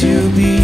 to be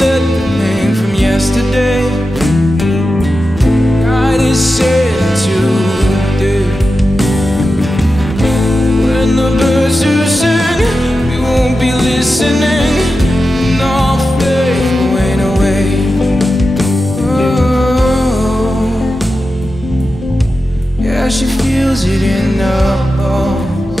in the bones.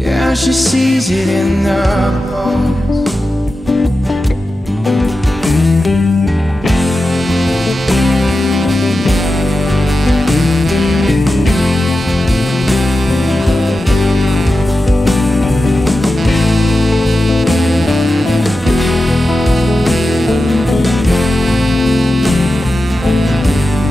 Yeah, she sees it in the bones.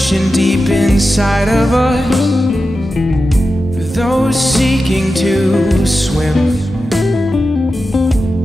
Ocean deep inside of us for those seeking to swim.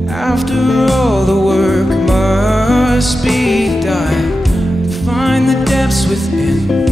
After all, the work must be done to find the depths within.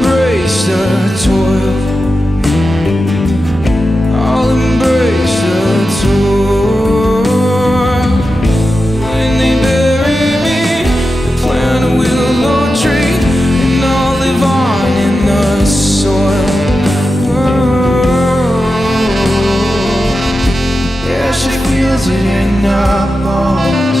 Feels it in her bones.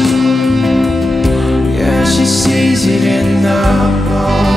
Yeah, she sees it in the bones.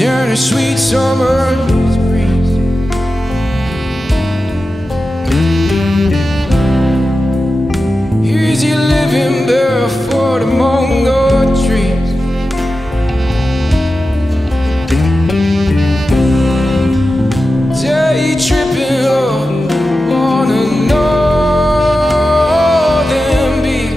A sweet summer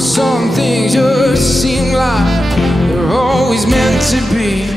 some things just seem like they're always meant to be.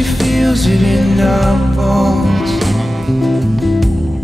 She feels it in her bones.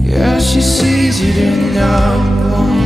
Yeah, she sees it in her bones.